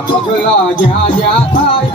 મારા પગલા જ્યાં જ્યાં થાય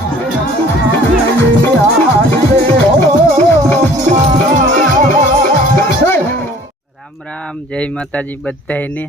રામ રામ જય માતાજી બધાયને.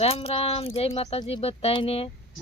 રામ રામ જય માતાજી બધાને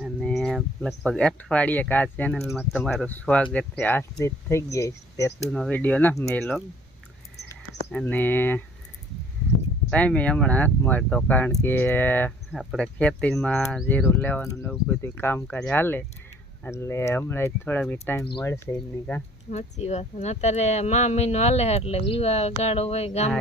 અને લગભગ અઠવાડિયે આ ચેનલમાં તમારું સ્વાગત છે. આશ્રિત થઈ ગઈ તેતુનો વીડિયો ના મેલો. અને ટાઈમે હમણાં નથી મળતો કારણ કે આપણે ખેતીમાં જીરું લેવાનું ને એવું બધું કામકાજ હાલે. એટલે હમણાં થોડાક ટાઈમ મળશે એની કા? સાચી વાત અને અત્યારે મા મહિનો હાલે એટલે વિવાહ ગાળો હોય ગામ.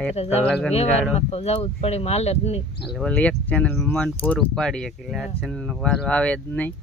વ્યવહારમાં તો જવું જ પડે હાલે જ નહીં. એટલે ઓલી એક ચેનલ મન પૂરું પાડીએ કે આ ચેનલ ચેનલનો વારો આવે જ નહીં.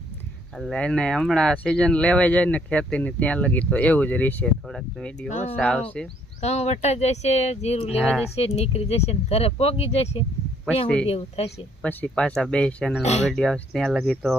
એટલે એને હમણાં સિઝન લેવાઈ જાય ને ખેતીની ત્યાં લગી તો એવું જ રહેશે. થોડાક વીડિયો ઓછા. આવશે. ઘઉં વટાઈ જશે જીરું લેવા. જશે નીકળી જશે ને ઘરે પોગી જશે. પછી સુધી એવું થશે પછી પાછા બે ચેનલમાં વીડિયો આવશે ત્યાં લગી તો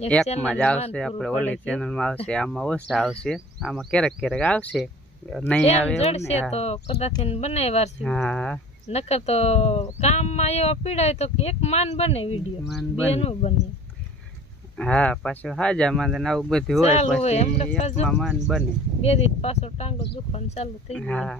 એક એકમાં જ channel આવશે માં આપણે પૂરું ઓલી પડે છે. ચેનલમાં આવશે આમાં ઓછા આવશે આમાં ક્યારેક ક્યારેક આવશે નહીં એમ આવે એવું જડશે નહીં. તો કદાચ એને બનાવી વારશું હા નકર તો કામમાં એવા પીડાય તો કે એક માન બને વીડિયો માન બે બને. નો બને હા પાછું હાજામાં ને આવું બધું હોય ચાલુ હોય, એમ તો પછી પાછું. એકમાં માન બને બે દિવસ પાછો ટાંગો દુખવાનું ચાલુ થઈ જાય હા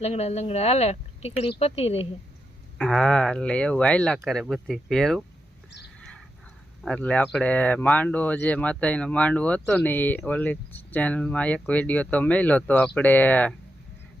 લંગડા લંગડા હાલે ટીકડી પતી રહી હા, એટલે એવું હાયલા કરે બધી ફેરું એટલે આપણે માંડવો, જે માતાજીનો માંડવો હતો ને એ ઓલી ચેનલમાં એક વીડિયો તો મેલ્યો તો આપણે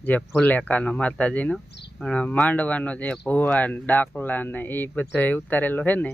જે ફુલેકાનો માતાજીનો, પણ માંડવાનો જે ભુવા ડાકલા ને એ બધો ઉતારેલો છે ને,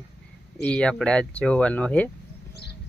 એ આપણે આજ જોવાનો છે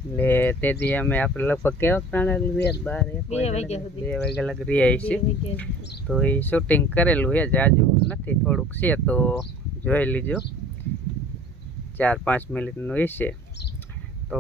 એટલે તેથી અમે આપણે લગભગ કેવા પ્રાણા રહ્યા બાર બે વાગ્યા લગ. રહ્યા છીએ. તો એ શૂટિંગ કરેલું છે જ આજુ નથી થોડુંક છે તો જોઈ લીજો. ચાર પાંચ મિનિટનું છે. તો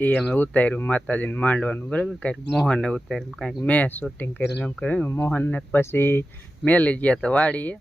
એ અમે ઉતાર્યું માતાજીને માંડવાનું બરાબર? કાંઈક મોહને ઉતાર્યું કાંઈક મેં શૂટિંગ કર્યું એમ કર્યું. મોહનને પછી મેલી ગયા તો વાડીએ.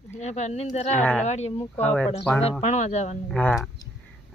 ભણવા જવાનું. હા.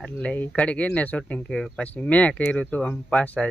એટલે એ ઘડીક એને શૂટિંગ કર્યું. પછી મેં કર્યું હતું આમ પાછા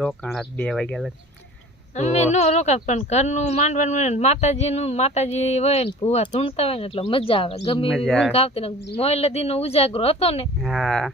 રોકાણ બે વાગ્યા લગી. અમે નો રોકા પણ ઘરનું માંડવાનું હોય માતાજીનું માતાજી હોય ને ભૂવા ધૂણતા હોય ને એટલે મજા આવે. ગમે ઊંઘ આવતી ને મોયલે દીનો ઉજાગરો હતો ને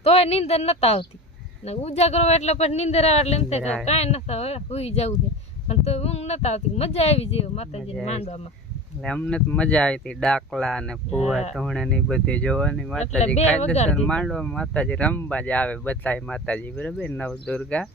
તોય નીંદર નતા આવતી. ને ઉજાગરો એટલે પછી નીંદર આવે એટલે એમ થાય. કાંઈ નતા હોય હુઈ જવું છે. પણ તોય ઊંઘ નતા આવતી મજા આવી જેવું માતાજીને માંડવામાં. એટલે અમને તો મજા આવી હતી. ડાકલા ને ભૂવા હા. ધોણે ને બધી જોવાની માતાજી કાયદેસર માંડવા માતાજી રમવા જ આવે બધાય માતાજી બરાબર? નવ દુર્ગા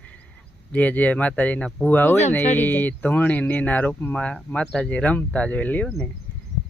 જે જે માતાજીના ભૂવા હોય ને એ ધોણી ની રૂપમાં માતાજી રમતા જોઈ લ્યો ને.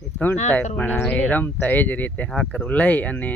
એ ધોણતા પણ એ રમતા એ જ રીતે હાકરું લઈ અને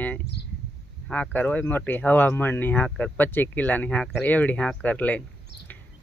હાકર હોય મોટી હવામણની હાકર પચીસ કિલાની હાકર એવડી હાકર લઈને.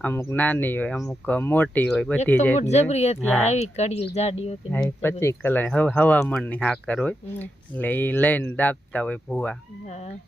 અમુક નાની હોય અમુક મોટી હોય બધી જબરી હતી આવી કડિયું જાડી હતી હા, એ મોટ જબરી. પચીસ કલાક હવામણની હાકર હોય. એટલે એ લઈને દાબતા હોય ભૂવા.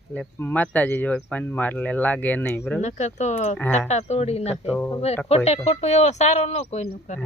એટલે માતાજી જ હોય પંચમાં એટલે લાગે નહીં બરાબર? નકર તો ટકા તોડી નાખે. ખોટે ખોટું એવો સારો ન કોઈનું કરે.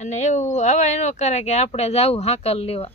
અને એવું હવા એનો કરે કે આપણે જાવું હાકર લેવા.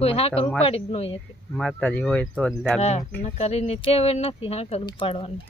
કોઈ હાકર ઉપાડી જ ન શકે માતાજી હોય તો જ ને દાબી નકર એની નથી હાકર ઉપાડવાની.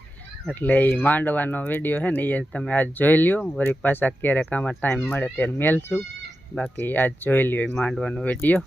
એટલે એ માંડવાનો વીડિયો છે ને એ તમે આજ જોઈ લ્યો. વળી પાછા ક્યારેક આમાં ટાઈમ મળે ત્યારે મેલશું બાકી આજ જોઈ લ્યો એ માંડવાનો વીડિયો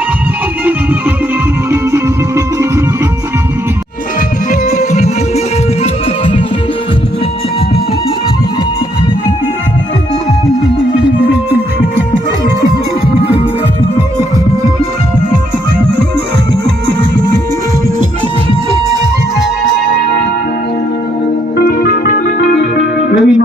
એવી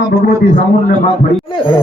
માં ભગવતી સામુંડમાં ફરી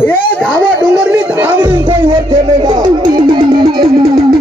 એ ધાવા ડુંગરની ધાવડી કોઈ ઓળખે નહીં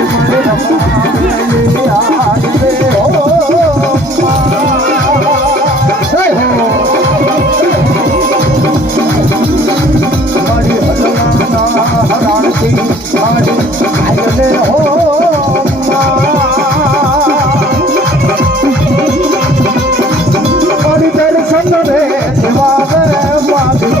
I'm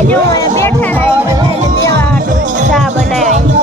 બધા જો બેઠા ના બધાને દેવા ચા બનાવી.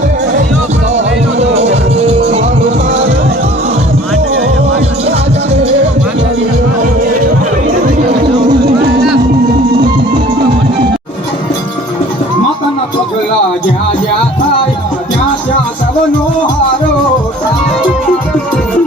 જોયા જ્યાં જ્યાં થાય ત્યાં ત્યાં સવનો હારો થાય.